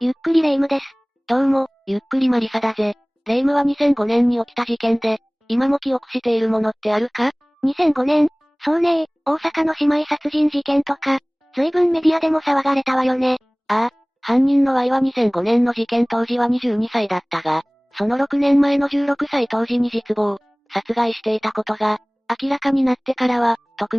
ゆっくりレ夢ムです。どうも、ゆっくりマリサだぜ。レ夢ムは2005年に起きた事件で、今も記憶しているものってあるか ?2005 年そうね大阪の姉妹殺人事件とか、随分メディアでも騒がれたわよね。ああ、犯人の Y は2005年の事件当時は22歳だったが、その6年前の16歳当時に実亡、殺害していたことが、明らかになってからは、特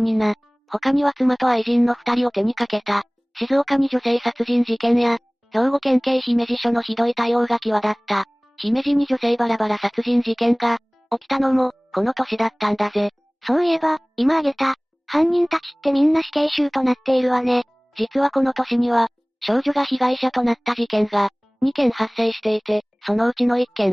にな。他には妻と愛人の二人を手にかけた。静岡に女性殺人事件や、兵庫県警姫路署のひどい対応が際立った。姫路に女性バラバラ殺人事件が、起きたのも、この年だったんだぜ。そういえば、今挙げた、犯人たちってみんな死刑囚となっているわね。実はこの年には、少女が被害者となった事件が、2件発生していて、そのうちの1件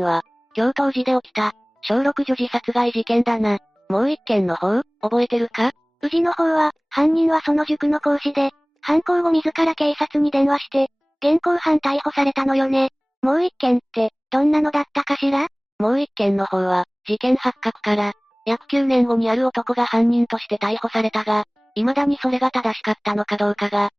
は、京都時で起きた、小6女児殺害事件だな。もう1件の方、覚えてるか？宇治の方は、犯人はその塾の講師で、犯行後自ら警察に電話して、現行犯逮捕されたのよね。もう1件って、どんなのだったかしら？もう1件の方は、事件発覚から、約9年後にある男が犯人として逮捕されたが、未だにそれが正しかったのかどうかが、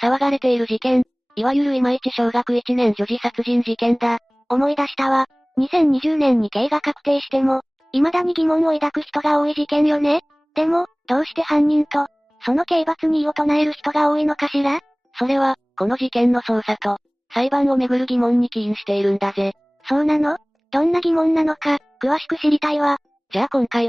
騒がれている事件、いわゆるいまいち小学1年女児殺人事件だ。思い出したわ。2020年に刑が確定しても、未だに疑問を抱く人が多い事件よね。でも、どうして犯人と、その刑罰に異を唱える人が多いのかしら？それは、この事件の捜査と、裁判をめぐる疑問に起因しているんだぜ。そうなの？どんな疑問なのか、詳しく知りたいわ。じゃあ今回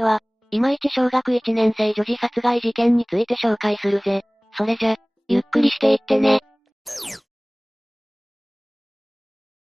は、いまいち小学1年生女児殺害事件について紹介するぜ。それじゃ、ゆっくりしていってね。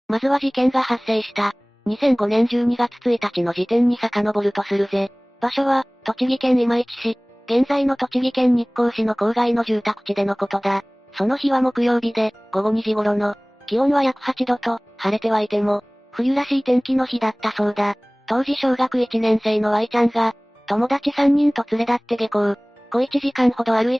まずは事件が発生した。2005年12月1日の時点に遡るとするぜ。場所は、栃木県今市市。現在の栃木県日光市の郊外の住宅地でのことだ。その日は木曜日で、午後2時頃の、気温は約8度と、晴れてはいても、冬らしい天気の日だったそうだ。当時小学1年生の Y ちゃんが、友達3人と連れ立って下校。小1時間ほど歩い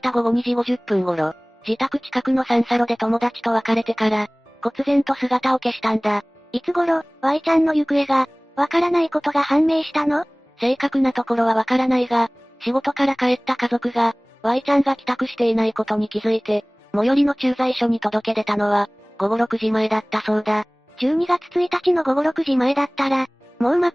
た午後2時50分頃、自宅近くの三叉路で友達と別れてから、忽然と姿を消したんだ。いつ頃、Y ちゃんの行方が、わからないことが判明したの？正確なところはわからないが、仕事から帰った家族が、Y ちゃんが帰宅していないことに気づいて、最寄りの駐在所に届け出たのは、午後6時前だったそうだ。12月1日の午後6時前だったら、もう真っ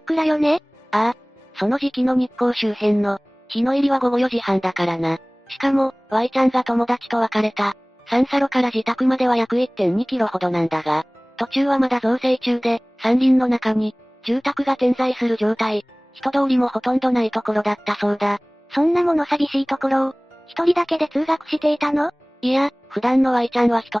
暗よねああ。その時期の日光周辺の、日の入りは午後4時半だからな。しかも、Y ちゃんが友達と別れた。三叉路から自宅までは約1.2キロほどなんだが、途中はまだ造成中で、山林の中に、住宅が点在する状態。人通りもほとんどないところだったそうだ。そんなもの寂しいところを、一人だけで通学していたの？いや、普段の Y ちゃんは一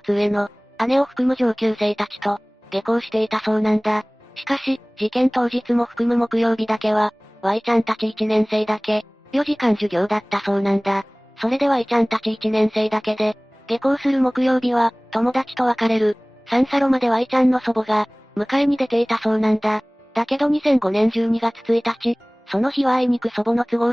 つ上の、姉を含む上級生たちと、下校していたそうなんだ。しかし、事件当日も含む木曜日だけは、Y ちゃんたち1年生だけ、4時間授業だったそうなんだ。それで Y ちゃんたち1年生だけで、下校する木曜日は、友達と別れる。三叉路まで Y ちゃんの祖母が、迎えに出ていたそうなんだ。だけど2005年12月1日、その日はあいにく祖母の都合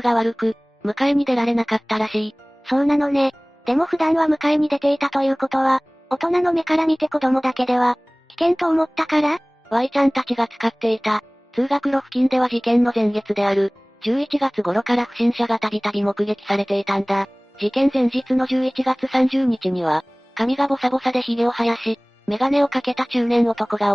が悪く、迎えに出られなかったらしい。そうなのね。でも普段は迎えに出ていたということは、大人の目から見て子供だけでは、危険と思ったから ?Y ちゃんたちが使っていた、通学路付近では事件の前月である、11月頃から不審者がたびたび目撃されていたんだ。事件前日の11月30日には、髪がボサボサで髭を生やし、メガネをかけた中年男が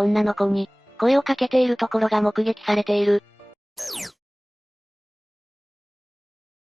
女の子に、声をかけているところが目撃されている。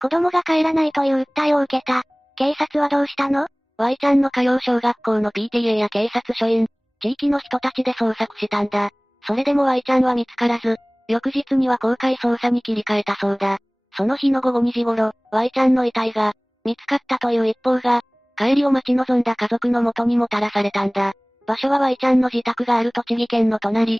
子供が帰らないという訴えを受けた。警察はどうしたの ?Y ちゃんの通う小学校の PTA や警察署員、地域の人たちで捜索したんだ。それでも Y ちゃんは見つからず、翌日には公開捜査に切り替えたそうだ。その日の午後2時頃、Y ちゃんの遺体が、見つかったという一報が、帰りを待ち望んだ家族の元にもたらされたんだ。場所は Y ちゃんの自宅がある栃木県の隣、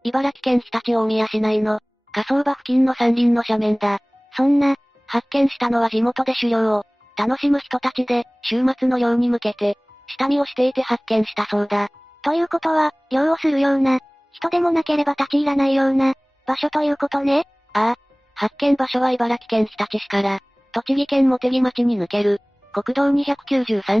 茨城県常陸大宮市内の、火葬場付近の山林の斜面だ。そんな、発見したのは地元で狩猟を、楽しむ人たちで、週末のように向けて、下見をしていて発見したそうだ。ということは、漁をするような、人でもなければ立ち入らないような、場所ということね。ああ。発見場所は茨城県日立市から、栃木県茂木町に抜ける、国道293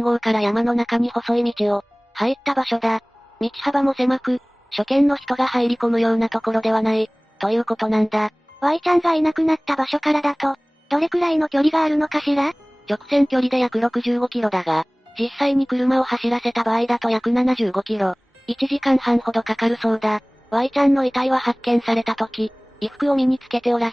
号から山の中に細い道を、入った場所だ。道幅も狭く、初見の人が入り込むようなところではない、ということなんだ。Y ちゃんがいなくなった場所からだと、どれくらいの距離があるのかしら？直線距離で約65キロだが、実際に車を走らせた場合だと約75キロ。1時間半ほどかかるそうだ。Y ちゃんの遺体は発見された時、衣服を身につけておら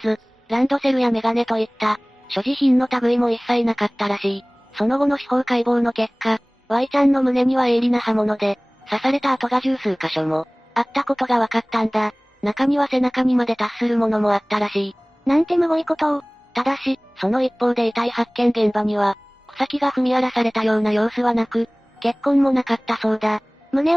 ず、ランドセルやメガネといった、所持品の類も一切なかったらしい。その後の司法解剖の結果、Y ちゃんの胸には鋭利な刃物で、刺された跡が十数箇所も、あったことが分かったんだ。中には背中にまで達するものもあったらしい。なんてむごいことを。ただし、その一方で遺体発見現場には、草木が踏み荒らされたような様子はなく、結婚もなかったそうだ。胸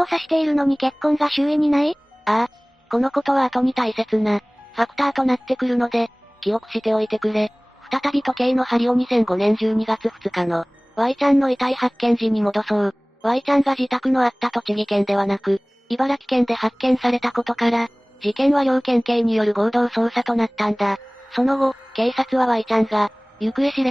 を刺しているのに結婚が周囲にない？ああ。このことは後に大切な、ファクターとなってくるので、記憶しておいてくれ。再び時計の針を2005年12月2日の、Y ちゃんの遺体発見時に戻そう。Y ちゃんが自宅のあった栃木県ではなく、茨城県で発見されたことから、事件は両県警による合同捜査となったんだ。その後、警察は Y ちゃんが、行方知れ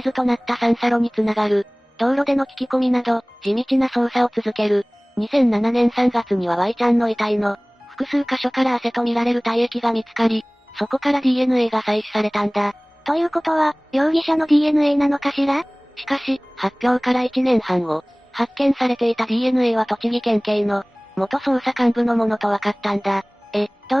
ずとなった三サロにつながる、道路での聞き込みなど、地道な捜査を続ける。2007年3月には Y ちゃんの遺体の、複数箇所から汗と見られる体液が見つかり、そこから DNA が採取されたんだ。ということは、容疑者の DNA なのかしら？しかし、発表から1年半後、発見されていた DNA は栃木県警の、元捜査幹部のものと分かったんだ。え、ど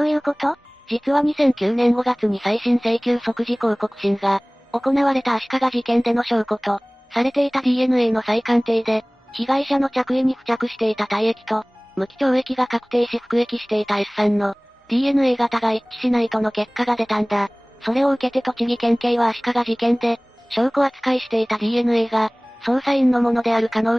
ういうこと？実は2009年5月に再審請求即時抗告審が、行われた足利事件での証拠と、されていた DNA の再鑑定で、被害者の着衣に付着していた体液と、無期懲役が確定し服役していた S さんの、DNA 型が一致しないとの結果が出たんだ。それを受けて栃木県警は足利事件で、証拠扱いしていた DNA が、捜査員のものである可能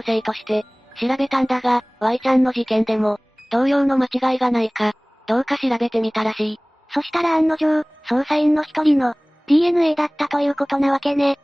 性として、調べたんだが、Y ちゃんの事件でも、同様の間違いがないか、どうか調べてみたらしい。そしたら案の定、捜査員の一人の、DNA だったということなわけね。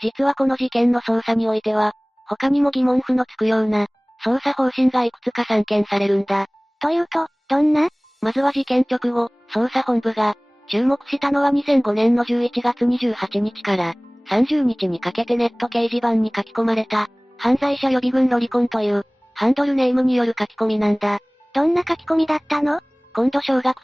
実はこの事件の捜査においては、他にも疑問符のつくような、捜査方針がいくつか散見されるんだ。というと、どんな？まずは事件直後、捜査本部が、注目したのは2005年の11月28日から30日にかけてネット掲示板に書き込まれた、犯罪者予備軍ロリコンという、ハンドルネームによる書き込みなんだ。どんな書き込みだったの？今度小学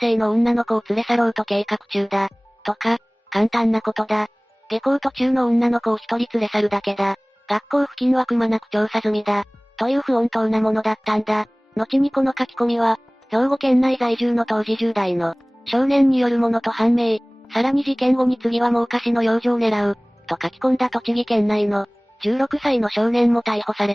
生の女の子を連れ去ろうと計画中だ。とか、簡単なことだ。下校途中の女の子を一人連れ去るだけだ。学校付近はくまなく調査済みだ。という不穏当なものだったんだ。後にこの書き込みは、兵庫県内在住の当時10代の少年によるものと判明。さらに事件後に次はもう菓子の養生を狙う。と書き込んだ栃木県内の16歳の少年も逮捕され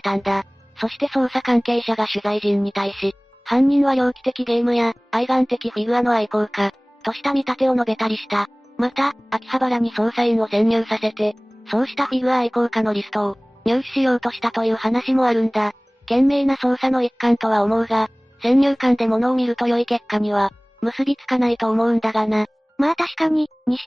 たんだ。そして捜査関係者が取材陣に対し、犯人は猟奇的ゲームや愛玩的フィギュアの愛好家、とした見立てを述べたりした。また、秋葉原に捜査員を潜入させて、そうしたフィギュア愛好家のリストを入手しようとしたという話もあるんだ。懸命な捜査の一環とは思うが、先入観で物を見ると良い結果には、結びつかないと思うんだがな。まあ確かに、西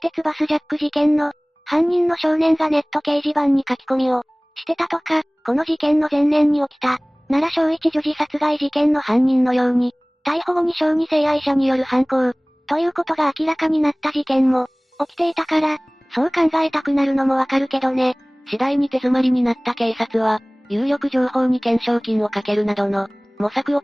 鉄バスジャック事件の、犯人の少年がネット掲示板に書き込みを、してたとか、この事件の前年に起きた、奈良小一女児殺害事件の犯人のように、逮捕後に小児性愛者による犯行、ということが明らかになった事件も、起きていたから、そう考えたくなるのもわかるけどね。次第に手詰まりになった警察は、有力情報に懸賞金をかけるなどの、模索を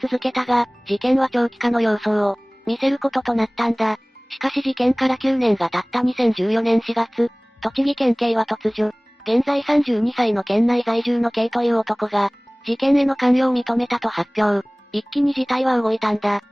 続けたが、事件は長期化の様相を、見せることとなったんだ。しかし事件から9年が経った2014年4月、栃木県警は突如、現在32歳の県内在住の K という男が、事件への関与を認めたと発表。一気に事態は動いたんだ。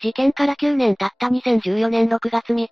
事件から9年経った2014年6月3日、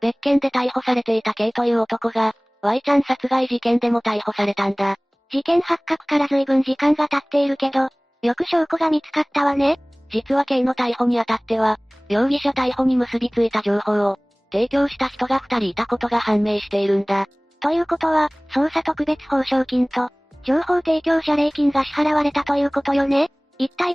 別件で逮捕されていた K という男が、Y ちゃん殺害事件でも逮捕されたんだ。事件発覚から随分時間が経っているけど、よく証拠が見つかったわね。実は K の逮捕にあたっては、容疑者逮捕に結びついた情報を、提供した人が2人いたことが判明しているんだ。ということは、捜査特別報奨金と、情報提供者礼金が支払われたということよね？一体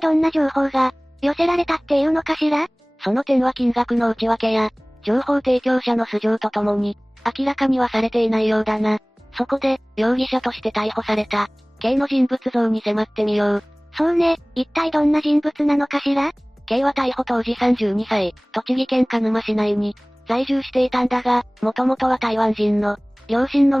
どんな情報が、寄せられたっていうのかしら？その点は金額の内訳や、情報提供者の素性とともに、明らかにはされていないようだな。そこで、容疑者として逮捕された、K の人物像に迫ってみよう。そうね、一体どんな人物なのかしら ?K は逮捕当時32歳、栃木県鹿沼市内に、在住していたんだが、もともとは台湾人の、両親の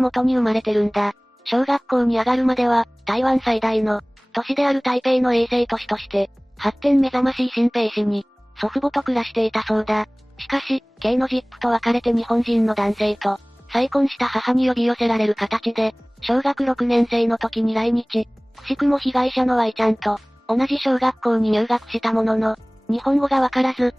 元に生まれてるんだ。小学校に上がるまでは、台湾最大の、都市である台北の衛星都市として、発展目覚ましい新兵市に、祖父母と暮らしていたそうだ。しかし、K のジップと別れて日本人の男性と、再婚した母に呼び寄せられる形で、小学6年生の時に来日。くしくも被害者の Y ちゃんと、同じ小学校に入学したものの、日本語がわからず、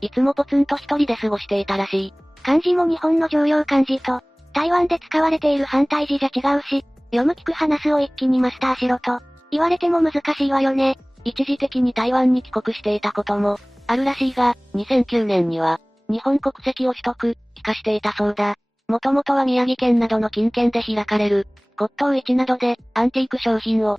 いつもポツンと一人で過ごしていたらしい。漢字も日本の常用漢字と、台湾で使われている反対字じゃ違うし、読む聞く話すを一気にマスターしろと、言われても難しいわよね。一時的に台湾に帰国していたことも、あるらしいが、2009年には、日本国籍を取得、帰化していたそうだ。もともとは宮城県などの近県で開かれる、骨董市などで、アンティーク商品を、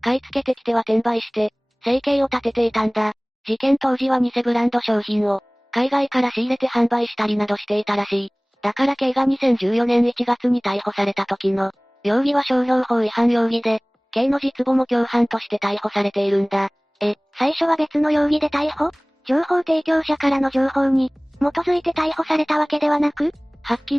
買い付けてきては転売して、生計を立てていたんだ。事件当時は偽ブランド商品を、海外から仕入れて販売したりなどしていたらしい。だから K が2014年1月に逮捕された時の、容疑は商標法違反容疑で、K の実母も共犯として逮捕されているんだ。え、最初は別の容疑で逮捕？情報提供者からの情報に、基づいて逮捕されたわけではなく？はっき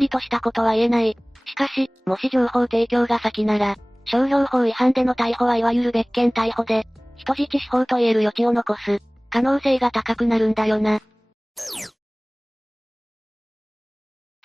りとしたことは言えない。しかし、もし情報提供が先なら、商標法違反での逮捕はいわゆる別件逮捕で、人質司法と言える余地を残す、可能性が高くなるんだよな。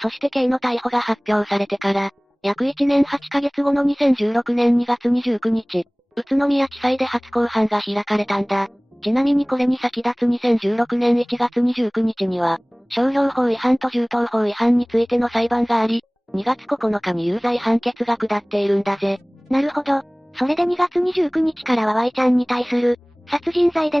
そして K の逮捕が発表されてから、約1年8ヶ月後の2016年2月29日、宇都宮地裁で初公判が開かれたんだ。ちなみにこれに先立つ2016年1月29日には、商標法違反と銃刀法違反についての裁判があり、2月9日に有罪判決が下っているんだぜ。なるほど。それで2月29日からは Y ちゃんに対する、殺人罪で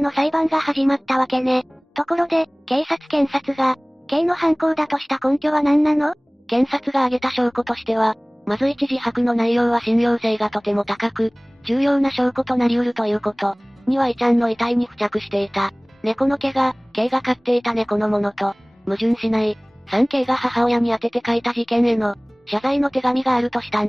の裁判が始まったわけね。ところで、警察検察が、K の犯行だとした根拠は何なの？検察が挙げた証拠としては、まず一自白の内容は信用性がとても高く、重要な証拠となり得るということ。には Y ちゃんの遺体に付着していた。猫の毛が、K が飼っていた猫のものと、矛盾しない。3K が母親に宛てて書いた事件への、謝罪の手紙があるとしたん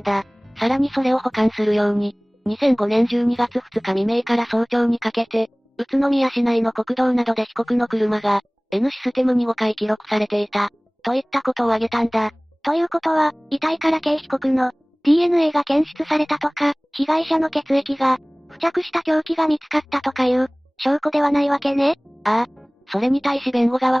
だ。さらにそれを保管するように、2005年12月2日未明から早朝にかけて、宇都宮市内の国道などで被告の車が、N システムに5回記録されていた。といったことを挙げたんだ。ということは、遺体から K 被告の DNA が検出されたとか、被害者の血液が付着した凶器が見つかったとかいう、証拠ではないわけねああ。それに対し弁護側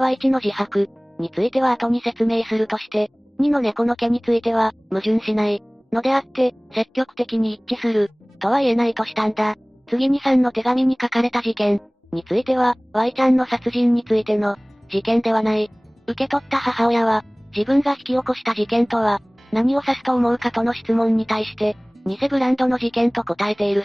は1の自白については後に説明するとして、2の猫の毛については矛盾しないのであって、積極的に一致するとは言えないとしたんだ。次に3の手紙に書かれた事件については、Y ちゃんの殺人についての事件ではない。受け取った母親は、自分が引き起こした事件とは、何を指すと思うかとの質問に対して、偽ブランドの事件と答えている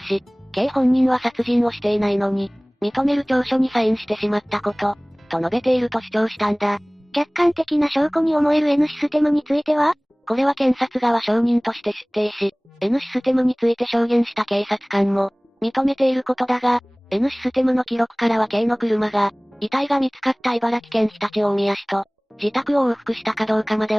し、K 本人は殺人をしていないのに、認める調書にサインしてしまったこと、と述べていると主張したんだ。客観的な証拠に思える N システムについてはこれは検察側証人として出廷し、N システムについて証言した警察官も、認めていることだが、N システムの記録からは K の車が、遺体が見つかった茨城県常陸大宮市と、自宅を往復したかどうかまで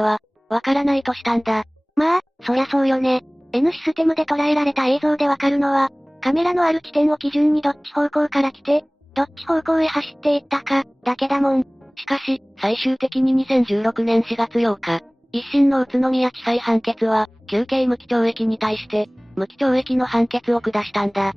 は、わからないとしたんだ。まあ、そりゃそうよね。N システムで捉えられた映像でわかるのは、カメラのある地点を基準にどっち方向から来て、どっち方向へ走っていったか、だけだもん。しかし、最終的に2016年4月8日、一審の宇都宮地裁判決は、休刑無期懲役に対して、無期懲役の判決を下したんだ。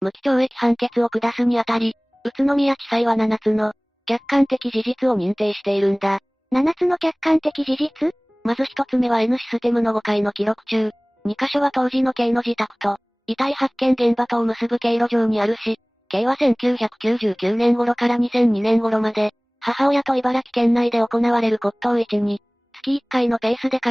無期懲役判決を下すにあたり、宇都宮地裁は7つの、客観的事実を認定しているんだ。7つの客観的事実？まず1つ目は N システムの5回の記録中、2箇所は当時の K の自宅と、遺体発見現場とを結ぶ経路上にあるし、K は1999年頃から2002年頃まで、母親と茨城県内で行われる骨董市に、月1回のペースで通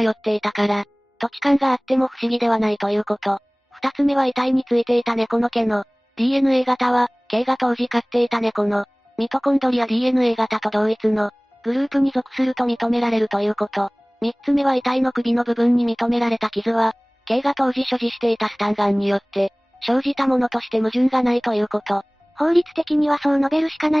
っていたから、土地勘があっても不思議ではないということ。二つ目は遺体についていた猫の毛の、DNA 型は、K が当時飼っていた猫の、ミトコンドリア DNA 型と同一の、グループに属すると認められるということ。三つ目は遺体の首の部分に認められた傷は、K が当時所持していたスタンガンによって、生じたものとして矛盾がないということ。法律的にはそう述べるしかな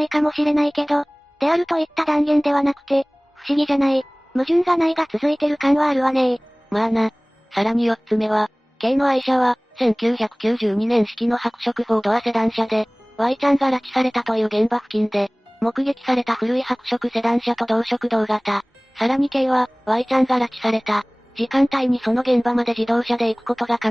いかもしれないけど、であるといった断言ではなくて、不思議じゃない。矛盾がないが続いてる感はあるわねまあな。さらに四つ目は、K の愛車は、1992年式の白色フォードアセダン車で、Y ちゃんが拉致されたという現場付近で、目撃された古い白色セダン車と同色同型。さらに K は、Y ちゃんが拉致された、時間帯にその現場まで自動車で行くことが可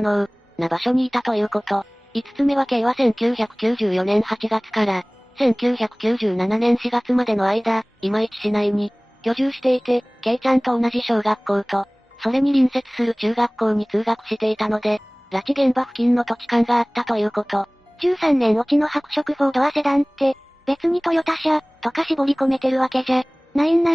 能、な場所にいたということ。五つ目は K は1994年8月から、1997年4月までの間、今市市内に、居住していて、K ちゃんと同じ小学校と、それに隣接する中学校に通学していたので、拉致現場付近の土地勘があったということ。13年落ちの白色フォードアセダンって、別にトヨタ車、とか絞り込めてるわけじゃ、ないんな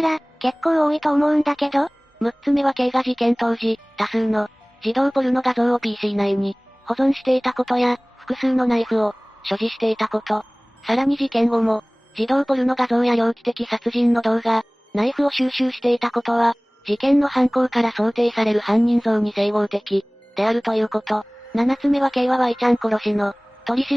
ら、結構多いと思うんだけど、6つ目は K が事件当時、多数の、自動ポルノ画像を PC 内に、保存していたことや、複数のナイフを、所持していたこと。さらに事件後も、自動ポルノ画像や猟奇的殺人の動画、ナイフを収集していたことは、事件の犯行から想定される犯人像に整合的、であるということ。7つ目は K は Y ちゃん殺しの、取り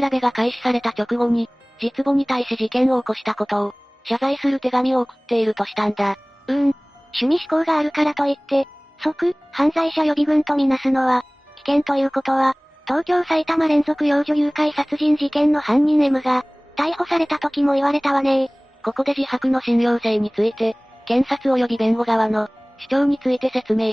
調べが開始された直後に、実母に対し事件を起こしたことを、謝罪する手紙を送っているとしたんだ。うーん。趣味思考があるからといって、即、犯罪者予備軍とみなすのは、危険ということは、東京埼玉連続幼女誘拐殺人事件の犯人 M が、逮捕された時も言われたわねここで自白の信用性について、検察及び弁護側の、主張について説明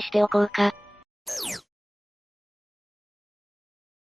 しておこうか。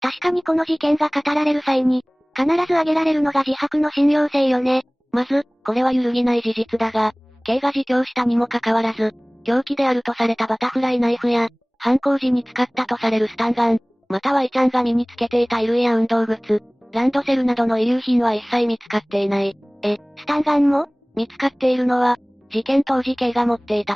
確かにこの事件が語られる際に、必ず挙げられるのが自白の信用性よね。まず、これは揺るぎない事実だが、K が自供したにもかかわらず、凶器であるとされたバタフライナイフや、犯行時に使ったとされるスタンガン、またはイちゃんが身につけていた衣類や運動靴、ランドセルなどの遺留品は一切見つかっていない。え、スタンガンも見つかっているのは、事件当時 K が持っていた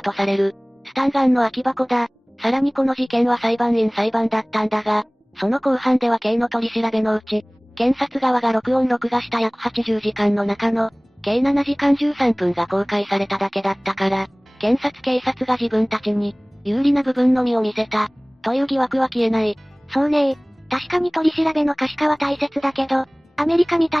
とされる、スタンガンの空き箱だ。さらにこの事件は裁判員裁判だったんだが、その後半では K の取り調べのうち、検察側が録音録画した約80時間の中の、計7時間13分が公開されただけだったから、検察警察が自分たちに、有利な部分のみを見せた、という疑惑は消えない。そうねえ確かに取り調べの可視化は大切だけど、アメリカみた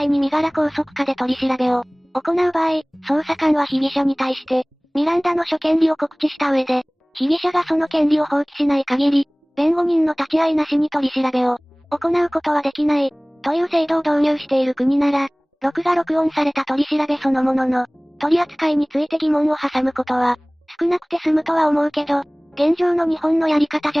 いに身柄拘束下で取り調べを行う場合、捜査官は被疑者に対して、ミランダの諸権利を告知した上で、被疑者がその権利を放棄しない限り、弁護人の立ち会いなしに取り調べを行うことはできない、という制度を導入している国なら、録画録音された取り調べそのものの、取り扱いについて疑問を挟むことは、少なくて済むとは思うけど、現状の日本のやり方じ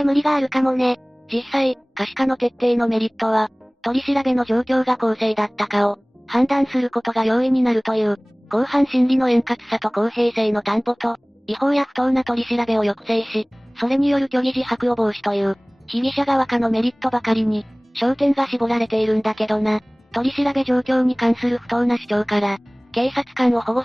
ゃ無理があるかもね。実際、可視化の徹底のメリットは、取り調べの状況が公正だったかを、判断することが容易になるという、後半心理の円滑さと公平性の担保と、違法や不当な取り調べを抑制し、それによる虚偽自白を防止という、被疑者側かのメリットばかりに、焦点が絞られているんだけどな。取り調べ状況に関する不当な主張から、警察官を保護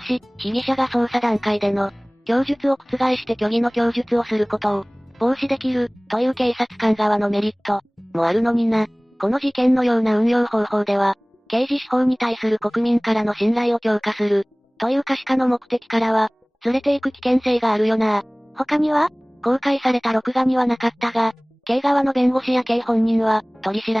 し、被疑者が捜査段階での、供述を覆して虚偽の供述をすることを、防止できる、という警察官側のメリット、もあるのにな。この事件のような運用方法では、刑事司法に対する国民からの信頼を強化する、という可視化の目的からは、連れて行く危険性があるよな。他には公開された録画にはなかったが、K 側の弁護士や K 本人は、取り調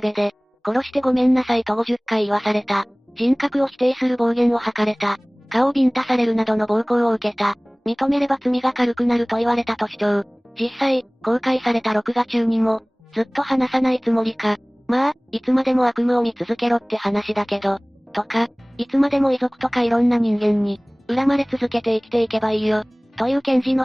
べで、殺してごめんなさいと50回言わされた。人格を否定する暴言を吐かれた。顔をビンタされるなどの暴行を受けた。認めれば罪が軽くなると言われたと主張。実際、公開された録画中にも、ずっと話さないつもりか。まあ、いつまでも悪夢を見続けろって話だけど。とか、いつまでも遺族とかいろんな人間に、恨まれ続けて生きていけばいいよ。という検事の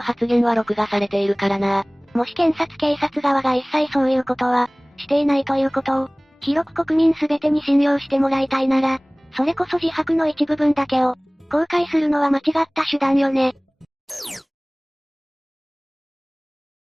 発言は録画されているからな。もし検察警察側が一切そういうことは、していないということを、広く国民すべてに信用してもらいたいなら、それこそ自白の一部分だけを、公開するのは間違った手段よね。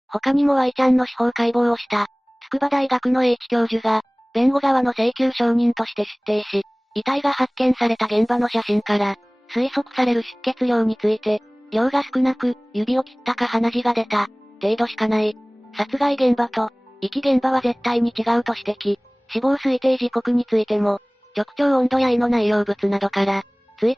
他にも Y ちゃんの司法解剖をした、筑波大学の H 教授が、弁護側の請求承認として出廷し、遺体が発見された現場の写真から、推測される出血量について、量が少なく、指を切ったか鼻血が出た、程度しかない。殺害現場と、遺棄現場は絶対に違うと指摘。死亡推定時刻についても、直腸温度や胃の内容物などから、1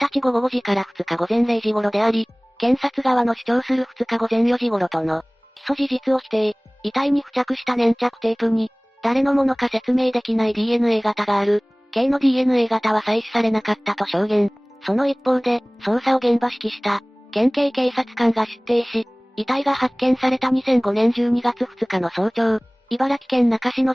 日午後5時から2日午前0時頃であり、検察側の主張する2日午前4時頃との、基礎事実を否定、遺体に付着した粘着テープに、誰のものか説明できない DNA 型がある、K の DNA 型は採取されなかったと証言。その一方で、捜査を現場指揮した、県警警察官が出廷し、遺体が発見された2005年12月2日の早朝、茨城県中市の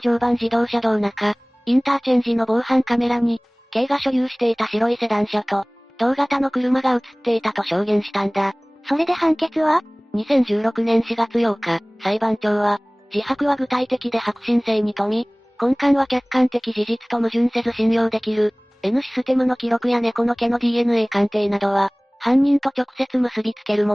常磐自動車道中、インターチェンジの防犯カメラに、K が所有していた白いセダン車と、同型の車が映っていたと証言したんだ。それで判決は ?2016 年4月8日、裁判長は、自白は具体的で白真性に富み、根幹は客観的事実と矛盾せず信用できる、N システムの記録や猫の毛の DNA 鑑定などは、犯人と直接結びつけるも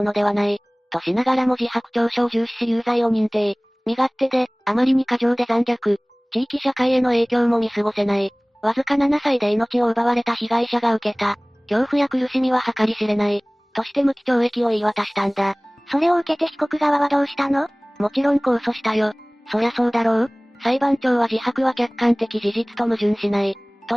のではない、としながらも自白調書を重視し有罪を認定。身勝手で、あまりに過剰で残虐。地域社会への影響も見過ごせない。わずか7歳で命を奪われた被害者が受けた。恐怖や苦しみは計り知れない。として無期懲役を言い渡したんだ。それを受けて被告側はどうしたの？もちろん控訴したよ。そりゃそうだろう裁判長は自白は客観的事実と矛盾しない。と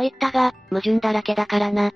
言ったが、矛盾だらけだからな。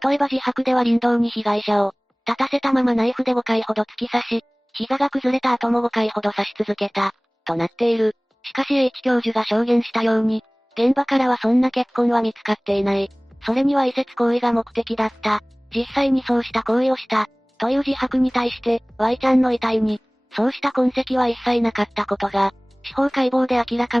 例えば自白では林道に被害者を、立たせたままナイフで5回ほど突き刺し、膝が崩れた後も5回ほど刺し続けた、となっている。しかし H 教授が証言したように、現場からはそんな血痕は見つかっていない。それには移設行為が目的だった。実際にそうした行為をした。という自白に対して、Y ちゃんの遺体に、そうした痕跡は一切なかったことが、司法解剖で明らか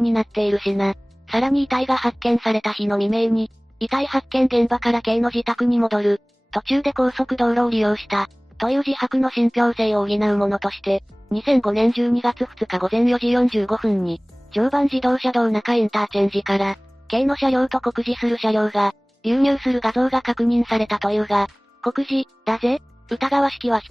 になっているしな。さらに遺体が発見された日の未明に、遺体発見現場から K の自宅に戻る。途中で高速道路を利用した。という自白の信憑性を補うものとして、2005年12月2日午前4時45分に、常磐自動車道中インターチェンジから、K の車両と告示する車両が、流入する画像が確認されたというが、告示、だぜ疑わしきは被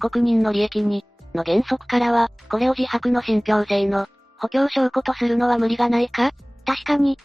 告人の利益に、の原則からは、これを自白の信憑性の、補強証拠とするのは無理がないか？確かに。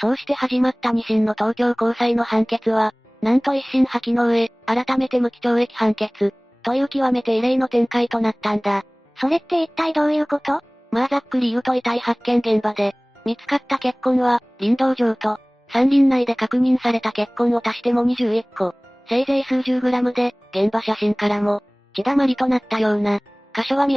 そうして始まった二審の東京高裁の判決は、なんと一審破棄の上、改めて無期懲役判決、という極めて異例の展開となったんだ。それって一体どういうこと？まあざっくり言うと遺体発見現場で、見つかった血痕は、林道上と、山林内で確認された血痕を足しても21個。せいぜい数十グラムで、現場写真からも、血だまりとなったような、箇所は見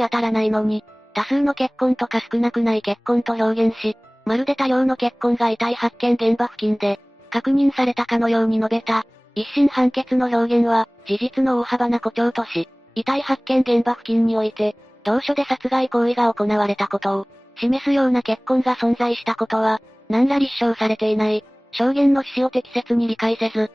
当たらないのに、多数の血痕とか少なくない血痕と表現し、まるで多量の血痕が遺体発見現場付近で、確認されたかのように述べた。一審判決の表現は、事実の大幅な誇張とし、遺体発見現場付近において、同所で殺害行為が行われたことを、示すような血痕が存在したことは、何ら立証されていない。証言の趣旨を適切に理解せず、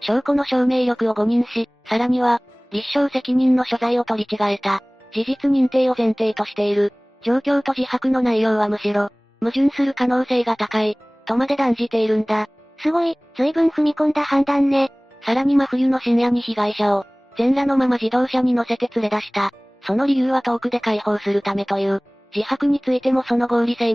証拠の証明力を誤認し、さらには、立証責任の所在を取り違えた。事実認定を前提としている。状況と自白の内容はむしろ、矛盾する可能性が高い、とまで断じているんだ。すごい、随分踏み込んだ判断ね。さらに真冬の深夜に被害者を、全裸のまま自動車に乗せて連れ出した。その理由は遠くで解放するためという。自白についてもその合理性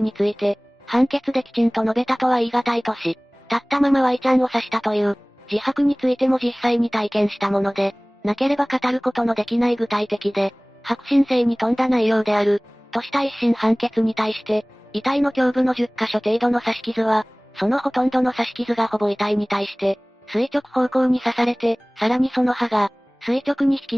について、判決できちんと述べたとは言い難いとし、立ったまま Y ちゃんを刺したという、自白についても実際に体験したもので、なければ語ることのできない具体的で、白真性に富んだ内容である、とした一審判決に対して、遺体の胸部の10箇所程度の刺し傷は、そのほとんどの刺し傷がほぼ遺体に対して、垂直方向に刺されて、さらにその刃が、垂直に引き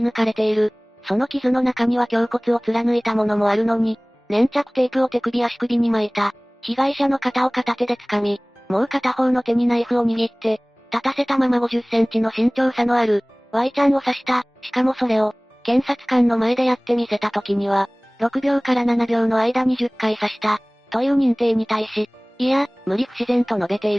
抜かれている。その傷の中には胸骨を貫いたものもあるのに、粘着テープを手首足首に巻いた。被害者の肩を片手で掴み、もう片方の手にナイフを握って、立たせたまま50センチの身長差のある、Y ちゃんを刺した。しかもそれを、検察官の前でやってみせた時には、6秒から7秒の間に10回刺した。という認定に対し、いや、無理不自然と述べてい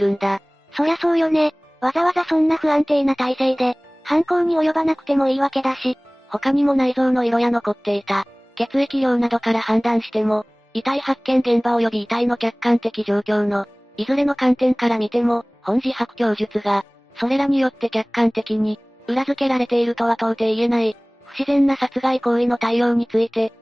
るんだ。そりゃそうよね。わざわざそんな不安定な体勢で、犯行に及ばなくてもいいわけだし。他にも内臓の色や残っていた、血液量などから判断しても、遺体発見現場及び遺体の客観的状況の、いずれの観点から見ても、本自白供述が、それらによって客観的に、裏付けられているとは到底言えない、不自然な殺害行為の対応について、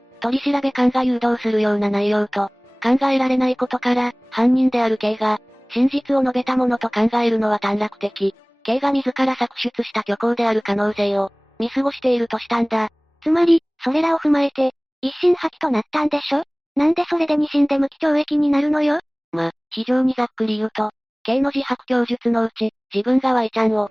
取り調べ官が誘導するような内容と、考えられないことから、犯人である K が、真実を述べたものと考えるのは短絡的。K が自ら作出した虚構である可能性を、見過ごしているとしたんだ。つまり、それらを踏まえて、一審破棄となったんでしょ？なんでそれで二審で無期懲役になるのよ？ま、非常にざっくり言うと、K の自白供述のうち、自分が Y ちゃんを、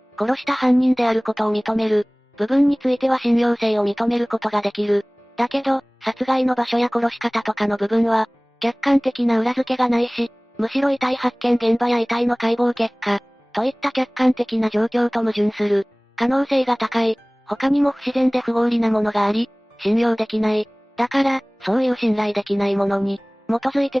殺した犯人であることを認める、部分については信用性を認めることができる。だけど、殺害の場所や殺し方とかの部分は、客観的な裏付けがないし、むしろ遺体発見現場や遺体の解剖結果、といった客観的な状況と矛盾する、可能性が高い。他にも不自然で不合理なものがあり、信用できない。だから、そういう信頼できないものに、基づいて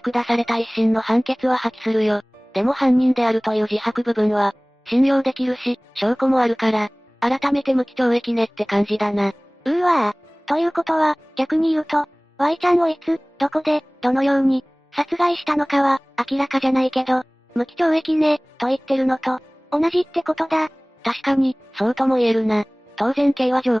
下された一審の判決は破棄するよ。でも犯人であるという自白部分は、信用できるし、証拠もあるから、改めて無期懲役ねって感じだな。うーわー。ということは、逆に言うと、Y ちゃんをいつ、どこで、どのように、殺害したのかは、明らかじゃないけど、無期懲役ね、と言ってるのと、同じってことだ。確かに、そうとも言えるな。当然刑は上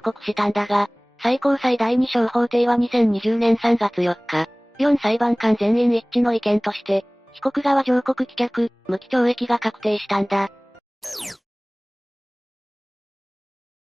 告したんだが、最高裁第二小法廷は2020年3月4日、4裁判官全員一致の意見として、被告側上告棄却、無期懲役が確定したんだ。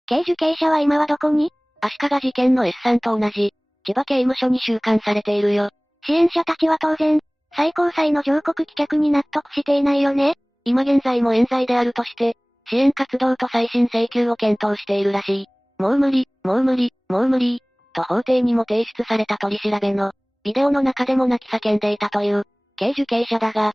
刑受刑者は今はどこに？足利事件の S さんと同じ、千葉刑務所に収監されているよ。支援者たちは当然、最高裁の上告棄却に納得していないよね今現在も冤罪であるとして、支援活動と再審請求を検討しているらしい。もう無理、もう無理、もう無理、と法廷にも提出された取り調べの、ビデオの中でも泣き叫んでいたという、刑受刑者だが、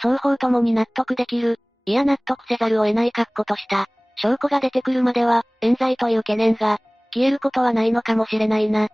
双方ともに納得できる、いや納得せざるを得ない格好とした。証拠が出てくるまでは、冤罪という懸念が、消えることはないのかもしれないな。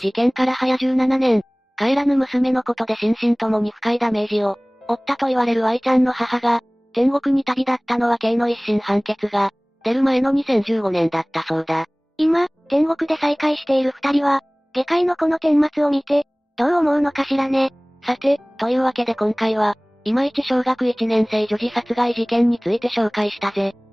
事件から早17年、帰らぬ娘のことで心身ともに深いダメージを、負ったと言われる愛ちゃんの母が、天国に旅立ったのは刑の一審判決が、出る前の2015年だったそうだ。今、天国で再会している二人は、下界のこの顛末を見て、どう思うのかしらね。さて、というわけで今回は、いまいち小学1年生女児殺害事件について紹介したぜ。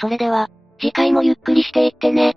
それでは、次回もゆっくりしていってね。